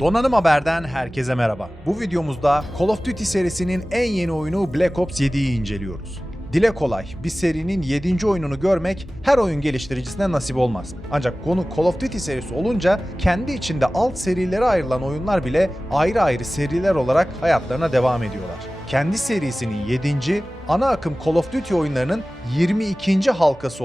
Donanım Haber'den herkese merhaba. Bu videomuzda Call of Duty serisinin en yeni oyunu Black Ops 7'yi inceliyoruz. Dile kolay, bir serinin 7. oyununu görmek her oyun geliştiricisine nasip olmaz. Ancak konu Call of Duty serisi olunca kendi içinde alt serilere ayrılan oyunlar bile ayrı ayrı seriler olarak hayatlarına devam ediyorlar. Kendi serisinin 7. ana akım Call of Duty oyunlarının 22. halkası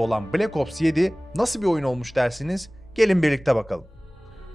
olan Black Ops 7 nasıl bir oyun olmuş dersiniz? Gelin birlikte bakalım.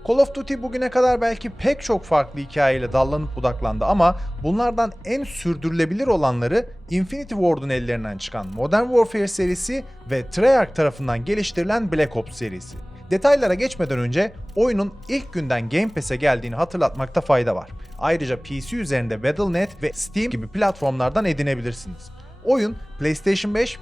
Call of Duty bugüne kadar belki pek çok farklı hikayeyle dallanıp budaklandı ama bunlardan en sürdürülebilir olanları Infinity Ward'un ellerinden çıkan Modern Warfare serisi ve Treyarch tarafından geliştirilen Black Ops serisi. Detaylara geçmeden önce oyunun ilk günden Game Pass'e geldiğini hatırlatmakta fayda var. Ayrıca PC üzerinde Battle.net ve Steam gibi platformlardan edinebilirsiniz. Oyun PlayStation 5,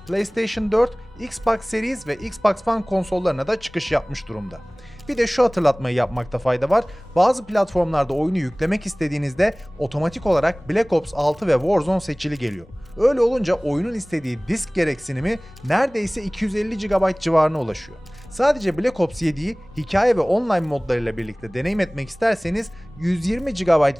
PlayStation 4, Xbox Series ve Xbox One konsollarına da çıkış yapmış durumda. Bir de şu hatırlatmayı yapmakta fayda var. Bazı platformlarda oyunu yüklemek istediğinizde otomatik olarak Black Ops 6 ve Warzone seçili geliyor. Öyle olunca oyunun istediği disk gereksinimi neredeyse 250 GB civarına ulaşıyor. Sadece Black Ops 7'yi hikaye ve online modlarıyla birlikte deneyim etmek isterseniz 120 GB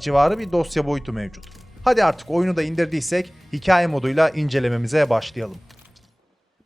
civarı bir dosya boyutu mevcut. Hadi artık oyunu da indirdiysek hikaye moduyla incelememize başlayalım.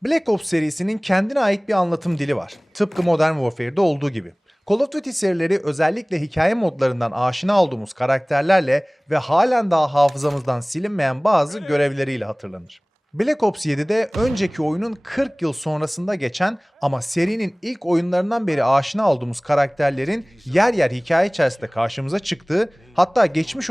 Black Ops serisinin kendine ait bir anlatım dili var. Tıpkı Modern Warfare'de olduğu gibi. Call of Duty serileri özellikle hikaye modlarından aşina olduğumuz karakterlerle ve halen daha hafızamızdan silinmeyen bazı görevleriyle hatırlanır. Black Ops 7'de önceki oyunun 40 yıl sonrasında geçen ama serinin ilk oyunlarından beri aşina olduğumuz karakterlerin yer yer hikaye içerisinde karşımıza çıktığı, hatta geçmiş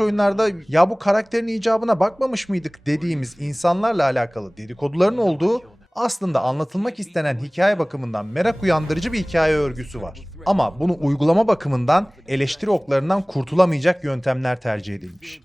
oyunlarda ya bu karakterin icabına bakmamış mıydık dediğimiz insanlarla alakalı dedikoduların olduğu aslında anlatılmak istenen hikaye bakımından merak uyandırıcı bir hikaye örgüsü var. Ama bunu uygulama bakımından eleştiri oklarından kurtulamayacak yöntemler tercih edilmiş.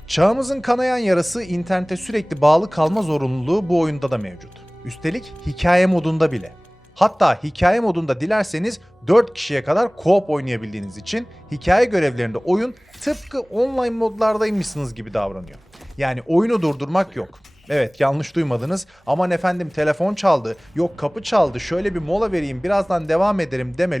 Çağımızın kanayan yarası internete sürekli bağlı kalma zorunluluğu bu oyunda da mevcut. Üstelik hikaye modunda bile. Hatta hikaye modunda dilerseniz 4 kişiye kadar co-op oynayabildiğiniz için hikaye görevlerinde oyun tıpkı online modlardaymışsınız gibi davranıyor. Yani oyunu durdurmak yok. Evet yanlış duymadınız. Aman efendim telefon çaldı, yok kapı çaldı, şöyle bir mola vereyim birazdan devam ederim deme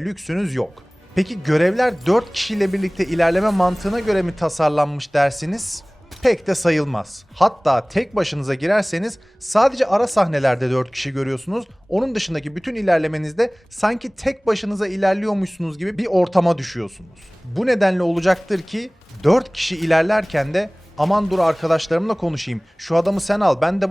lüksünüz yok. Peki görevler 4 kişiyle birlikte ilerleme mantığına göre mi tasarlanmış dersiniz? Pek de sayılmaz. Hatta tek başınıza girerseniz sadece ara sahnelerde 4 kişi görüyorsunuz. Onun dışındaki bütün ilerlemenizde sanki tek başınıza ilerliyormuşsunuz gibi bir ortama düşüyorsunuz. Bu nedenle olacaktır ki 4 kişi ilerlerken de aman dur arkadaşlarımla konuşayım. Şu adamı sen al ben de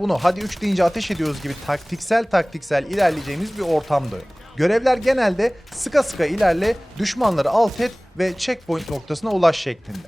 bunu hadi 3 deyince ateş ediyoruz gibi taktiksel taktiksel ilerleyeceğimiz bir ortamda yok. Görevler genelde sıka sıka ilerle, düşmanları alt et ve checkpoint noktasına ulaş şeklinde.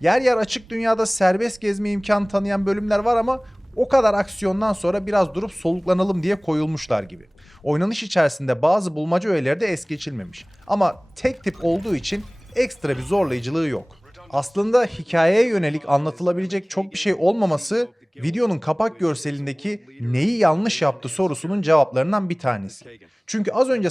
Yer yer açık dünyada serbest gezme imkanı tanıyan bölümler var ama o kadar aksiyondan sonra biraz durup soluklanalım diye koyulmuşlar gibi. Oynanış içerisinde bazı bulmaca öğeleri de es geçilmemiş. Ama tek tip olduğu için ekstra bir zorlayıcılığı yok. Aslında hikayeye yönelik anlatılabilecek çok bir şey olmaması videonun kapak görselindeki neyi yanlış yaptı sorusunun cevaplarından bir tanesi. Çünkü az önce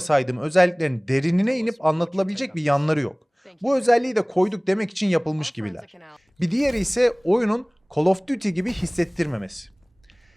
saydığım özelliklerin derinine inip anlatılabilecek bir yanları yok. Bu özelliği de koyduk demek için yapılmış gibiler. Bir diğeri ise oyunun Call of Duty gibi hissettirmemesi.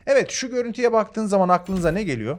Evet şu görüntüye baktığın zaman aklınıza ne geliyor?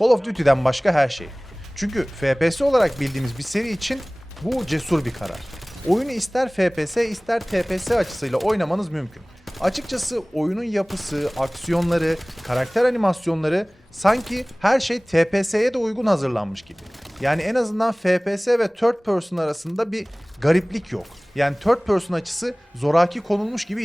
Call of Duty'den başka her şey. Çünkü FPS olarak bildiğimiz bir seri için bu cesur bir karar. Oyunu ister FPS ister TPS açısıyla oynamanız mümkün. Açıkçası oyunun yapısı, aksiyonları, karakter animasyonları sanki her şey TPS'ye de uygun hazırlanmış gibi. Yani en azından FPS ve third person arasında bir gariplik yok. Yani third person açısı zoraki konulmuş gibi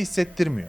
hissettirmiyor.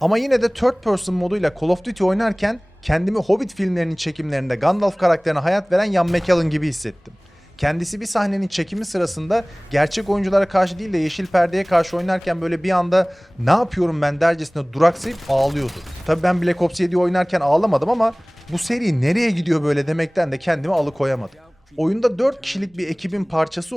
Ama yine de third person moduyla Call of Duty oynarken kendimi Hobbit filmlerinin çekimlerinde Gandalf karakterine hayat veren Ian McKellen gibi hissettim. Kendisi bir sahnenin çekimi sırasında gerçek oyunculara karşı değil de yeşil perdeye karşı oynarken böyle bir anda ne yapıyorum ben dercesine duraksayıp ağlıyordu. Tabii ben Black Ops 7 oynarken ağlamadım ama bu seri nereye gidiyor böyle demekten de kendimi alıkoyamadım. Oyunda 4 kişilik bir ekibin parçası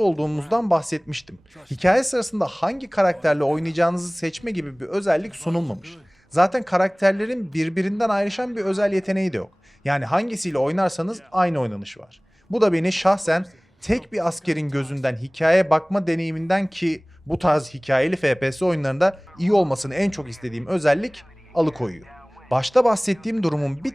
olduğumuzdan bahsetmiştim. Hikaye sırasında hangi karakterle oynayacağınızı seçme gibi bir özellik sunulmamış. Zaten karakterlerin birbirinden ayrışan bir özel yeteneği de yok. Yani hangisiyle oynarsanız aynı oynanış var. Bu da beni şahsen tek bir askerin gözünden hikaye bakma deneyiminden ki bu tarz hikayeli FPS oyunlarında iyi olmasını en çok istediğim özellik alıkoyuyor. Başta bahsettiğim durumun bir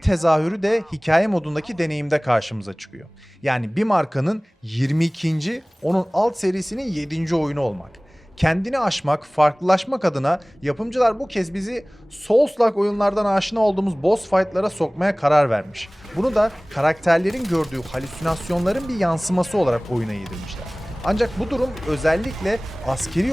tezahürü de hikaye modundaki deneyimde karşımıza çıkıyor. Yani bir markanın 22. onun alt serisinin 7. oyunu olmak. Kendini aşmak, farklılaşmak adına yapımcılar bu kez bizi Souls-like oyunlardan aşina olduğumuz boss fight'lara sokmaya karar vermiş. Bunu da karakterlerin gördüğü halüsinasyonların bir yansıması olarak oyuna yedirmişler. Ancak bu durum özellikle askeri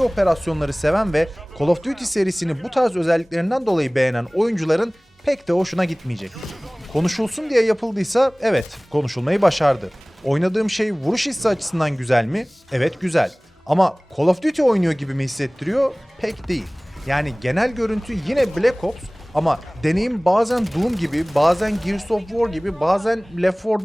operasyonları seven ve Call of Duty serisini bu tarz özelliklerinden dolayı beğenen oyuncuların pek de hoşuna gitmeyecektir. Konuşulsun diye yapıldıysa evet konuşulmayı başardı. Oynadığım şey vuruş hissi açısından güzel mi? Evet güzel. Ama Call of Duty oynuyor gibi mi hissettiriyor? Pek değil. Yani genel görüntü yine Black Ops ama deneyim bazen Doom gibi, bazen Gears of War gibi, bazen Left 4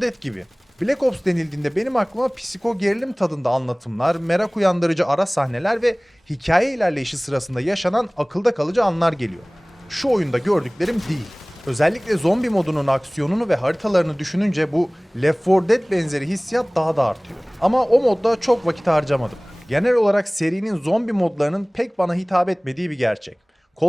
Dead gibi. Black Ops denildiğinde benim aklıma psiko gerilim tadında anlatımlar, merak uyandırıcı ara sahneler ve hikaye ilerleyişi sırasında yaşanan akılda kalıcı anlar geliyor. Şu oyunda gördüklerim değil. Özellikle zombi modunun aksiyonunu ve haritalarını düşününce bu Left 4 Dead benzeri hissiyat daha da artıyor. Ama o modda çok vakit harcamadım. Genel olarak serinin zombi modlarının pek bana hitap etmediği bir gerçek. Call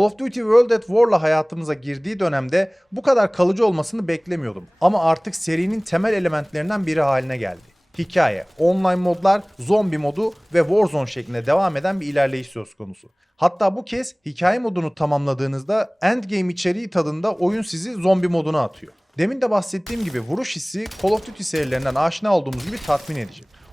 of Duty World at War'la hayatımıza girdiği dönemde bu kadar kalıcı olmasını beklemiyordum. Ama artık serinin temel elementlerinden biri haline geldi. Hikaye, online modlar, zombi modu ve Warzone şeklinde devam eden bir ilerleyiş söz konusu. Hatta bu kez hikaye modunu tamamladığınızda endgame içeriği tadında oyun sizi zombi moduna atıyor. Demin de bahsettiğim gibi vuruş hissi Call of Duty serilerinden aşina olduğumuz gibi tatmin edici.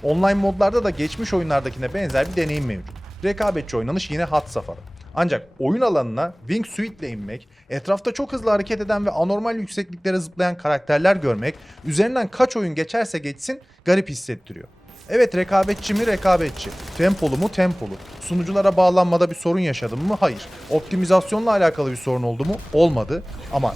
Online modlarda da geçmiş oyunlardakine benzer bir deneyim mevcut. Rekabetçi oynanış yine hat safhada. Ancak oyun alanına Wingsuit ile inmek, etrafta çok hızlı hareket eden ve anormal yüksekliklere zıplayan karakterler görmek, üzerinden kaç oyun geçerse geçsin garip hissettiriyor. Evet rekabetçi mi rekabetçi, tempolu mu tempolu, sunuculara bağlanmada bir sorun yaşadım mı? Hayır. Optimizasyonla alakalı bir sorun oldu mu? Olmadı. Ama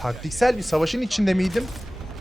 taktiksel bir savaşın içinde miydim?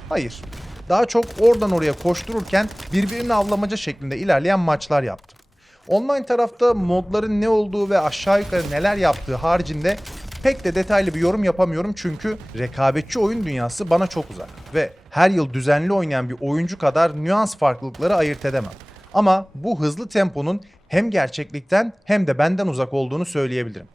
Hayır. Daha çok oradan oraya koştururken birbirini avlamaca şeklinde ilerleyen maçlar yaptım. Online tarafta modların ne olduğu ve aşağı yukarı neler yaptığı haricinde pek de detaylı bir yorum yapamıyorum çünkü rekabetçi oyun dünyası bana çok uzak ve her yıl düzenli oynayan bir oyuncu kadar nüans farklılıkları ayırt edemem. Ama bu hızlı temponun hem gerçeklikten hem de benden uzak olduğunu söyleyebilirim.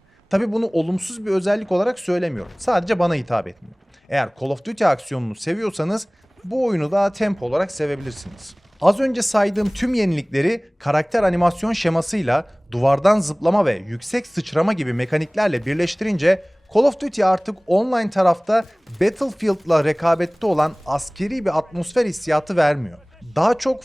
Tabi bunu olumsuz bir özellik olarak söylemiyorum. Sadece bana hitap etmiyor. Eğer Call of Duty aksiyonunu seviyorsanız bu oyunu da tempo olarak sevebilirsiniz. Az önce saydığım tüm yenilikleri karakter animasyon şemasıyla duvardan zıplama ve yüksek sıçrama gibi mekaniklerle birleştirince Call of Duty artık online tarafta Battlefield'la rekabette olan askeri bir atmosfer hissiyatı vermiyor. Daha çok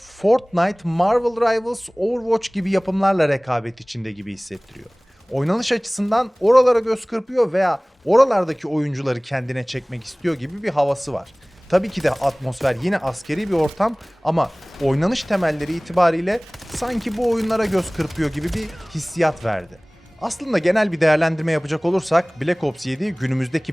Fortnite, Marvel Rivals, Overwatch gibi yapımlarla rekabet içinde gibi hissettiriyor. Oynanış açısından oralara göz kırpıyor veya oralardaki oyuncuları kendine çekmek istiyor gibi bir havası var. Tabii ki de atmosfer yine askeri bir ortam ama oynanış temelleri itibariyle sanki bu oyunlara göz kırpıyor gibi bir hissiyat verdi. Aslında genel bir değerlendirme yapacak olursak Black Ops 7 günümüzdeki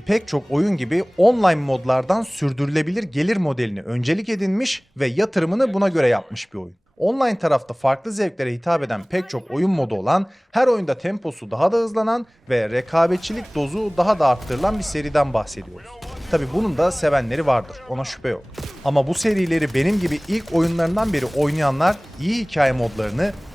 pek çok oyun gibi online modlardan sürdürülebilir gelir modelini öncelik edinmiş ve yatırımını buna göre yapmış bir oyun. Online tarafta farklı zevklere hitap eden pek çok oyun modu olan, her oyunda temposu daha da hızlanan ve rekabetçilik dozu daha da arttırılan bir seriden bahsediyoruz. Tabi bunun da sevenleri vardır, ona şüphe yok. Ama bu serileri benim gibi ilk oyunlarından beri oynayanlar iyi hikaye modlarını,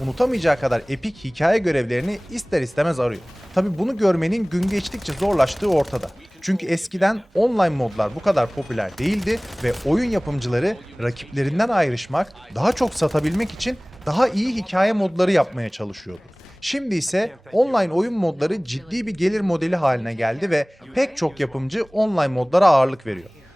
unutamayacağı kadar epik hikaye görevlerini ister istemez arıyor. Tabi bunu görmenin gün geçtikçe zorlaştığı ortada. Çünkü eskiden online modlar bu kadar popüler değildi ve oyun yapımcıları rakiplerinden ayrışmak, daha çok satabilmek için daha iyi hikaye modları yapmaya çalışıyordu. Şimdi ise online oyun modları ciddi bir gelir modeli haline geldi ve pek çok yapımcı online modlara ağırlık veriyor.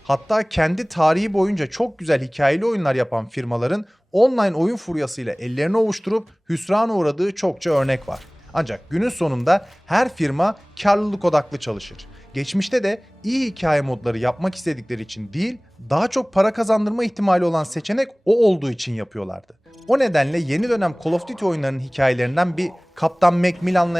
Hatta kendi tarihi boyunca çok güzel hikayeli oyunlar yapan firmaların online oyun furyasıyla ellerini ovuşturup hüsrana uğradığı çokça örnek var. Ancak günün sonunda her firma karlılık odaklı çalışır. Geçmişte de iyi hikaye modları yapmak istedikleri için değil, daha çok para kazandırma ihtimali olan seçenek o olduğu için yapıyorlardı. O nedenle yeni dönem Call of Duty oyunlarının hikayelerinden bir Kaptan Macmillan'la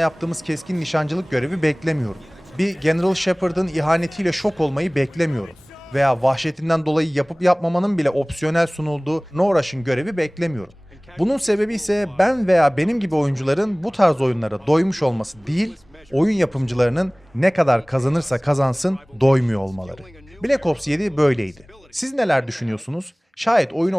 yaptığımız keskin nişancılık görevi beklemiyorum. Bir General Shepard'ın ihanetiyle şok olmayı beklemiyorum. Veya vahşetinden dolayı yapıp yapmamanın bile opsiyonel sunulduğu No Rush'ın görevi beklemiyorum. Bunun sebebi ise ben veya benim gibi oyuncuların bu tarz oyunlara doymuş olması değil, oyun yapımcılarının ne kadar kazanırsa kazansın doymuyor olmaları. Black Ops 7 böyleydi. Siz neler düşünüyorsunuz? Şayet oyunu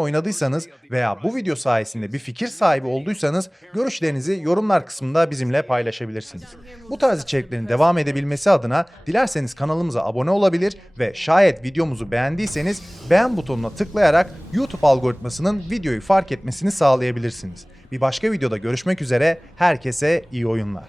oynadıysanız veya bu video sayesinde bir fikir sahibi olduysanız görüşlerinizi yorumlar kısmında bizimle paylaşabilirsiniz. Bu tarz içeriklerin devam edebilmesi adına dilerseniz kanalımıza abone olabilir ve şayet videomuzu beğendiyseniz beğen butonuna tıklayarak YouTube algoritmasının videoyu fark etmesini sağlayabilirsiniz. Bir başka videoda görüşmek üzere. Herkese iyi oyunlar.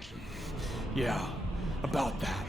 Yeah, about that.